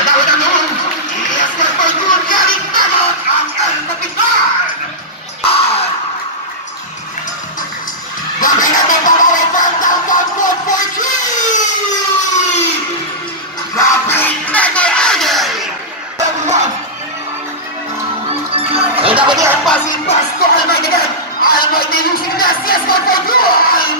Una naman.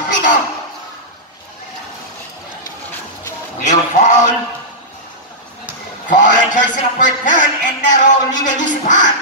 Pumutok na pito. Will fall. Fall and jersey number 10 and narrow legal Lucipan.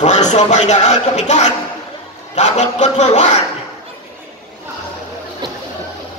First over by the El Capitan. Dagot good for one.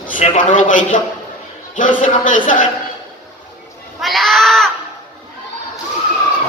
Second row by jersey number 7. Wala!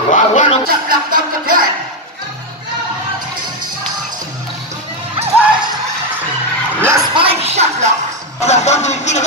Wawa ng saklak Dapat tuwing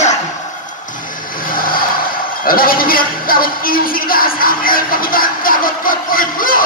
Dapat tuwing dapat iusin gas ang El Capitan. Dapat good for two.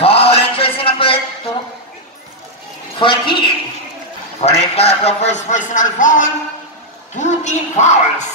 Foul and jersey number two. 14. For a card of first personal foul, two team fouls.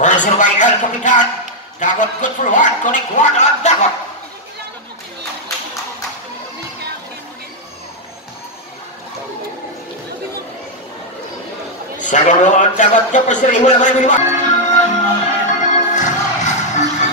First by. Dagot good for one. Connect one on Dagot. On Dagot. Jefferson, wala ba yung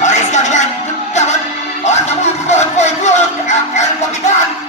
Alis Capitan. Dagot. On the move. Going for good. Ang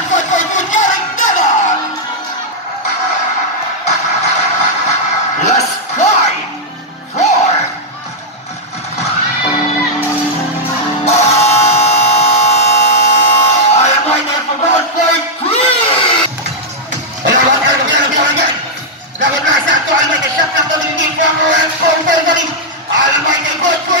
Dapat na sa ato, Almighty shot na tuloy from Red Bull Belgrade. Almighty good for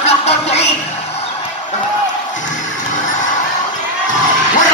na for three. What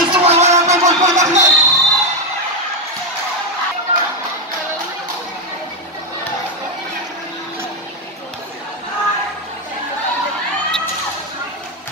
is one, one, one, one, one, one.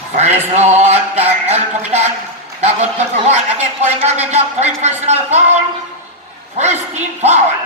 First row at uh, El Capitan. Dapat number one. Again for a garbage up. Third personal foul. First team foul.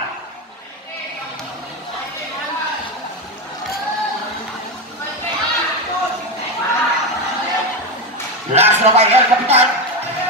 Last row by El Capitan.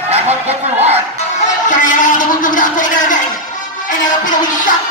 Dapat number one. Kaya na ang mundo na ako inagay. And ang pinawin shot.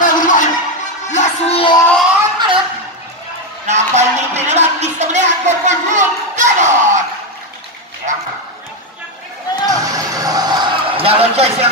Third one. Last one. Ano? Napalipin naman. Gusto mo na yan. Good for group. Choice.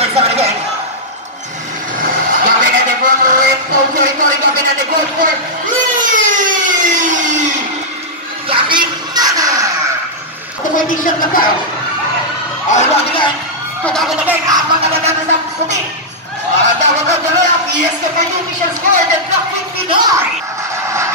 Ay, wag again. Tutapon again. Apa na lang natin sa puti. Ah, tawag ka dala. Yes, the for you. Official score. The clock 59.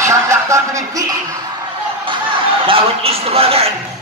Shot lock down to 15. Bawat is to go again.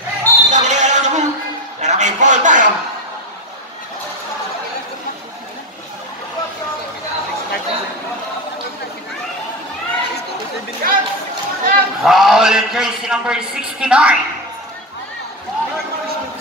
In jersey number 69.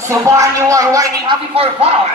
Suban, you are waiting up for foul.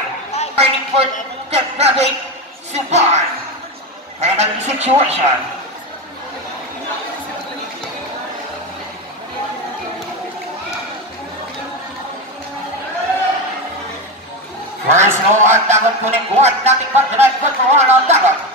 Waiting for death penalty. Suban. Penalty situation. First no on dapat nothing but tonight good for one on dapat.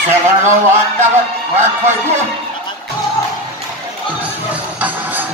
Seven no on dapat one for two.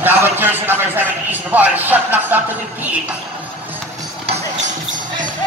Dapat jersey number seven is the ball shot knocked up to 15.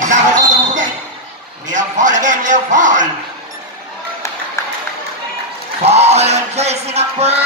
Dapat on the Leo fall again, Leo fall. Fall on jersey number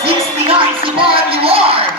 69, si Bob, you are.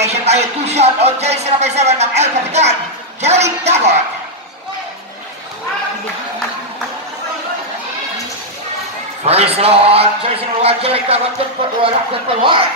Balik tayo two shot on jersey number 7 ng El Capitan, Jerick Dagot. First row on jersey number 1, Jerick Dagot, good for one, good for one.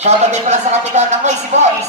Shot din pala sa kapitan Boys,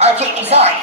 RJ Isay.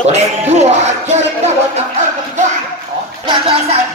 Ulit dua, Jerick Dagot ng El Capitan. Gagasan,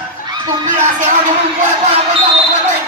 tumira si Ano Mungkwa, para mo sa kapatid.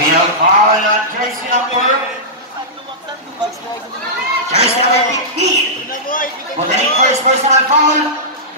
Real foul on jersey number jersey number 15. Magaling first personal foul.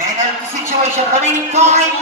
Penalty situation. Remaining time,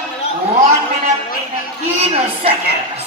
1 minute and 19 seconds.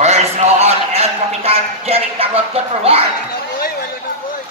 First no on El Capitan Jerry good for one.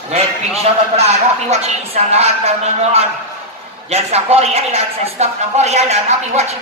With big shot at pala. Happy watching sa lahat ng nanonood. Yan sa Cory Island, sa staff ng Cory Island. Happy watching.